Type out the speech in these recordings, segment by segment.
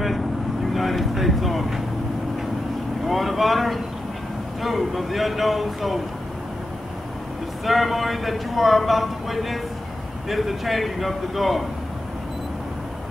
Infantry United States Army. The Order of Honor, Tomb of the Unknown Soldier. The ceremony that you are about to witness is the changing of the guard.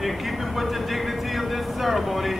In keeping with the dignity of this ceremony,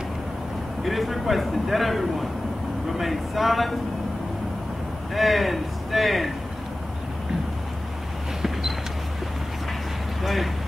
it is requested that everyone remain silent and stand. Thank you.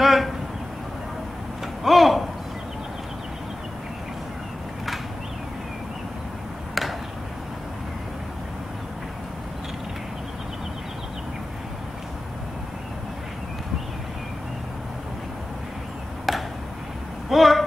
Done. Oh. On. Foot.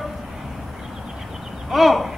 On. Oh.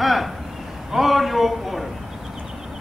And on your order.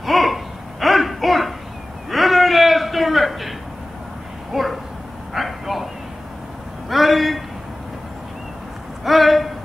Halt! And order! Women as directed. Order! Act on! Ready? Hey.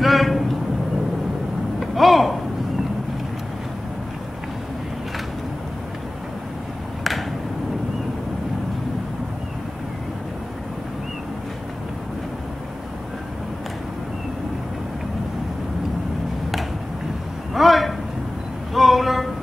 Then. Oh. Right. Shoulder.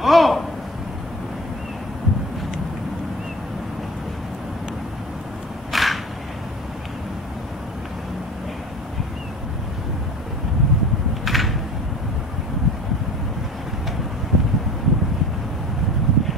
Oh.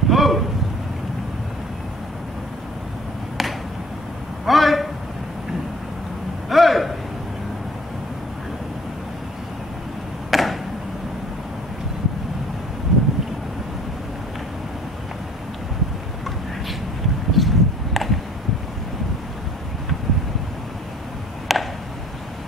Oh. Right. Hey.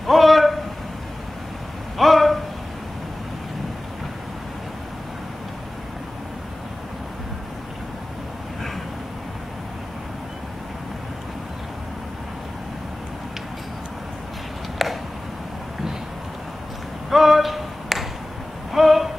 On. On. Good. Hold.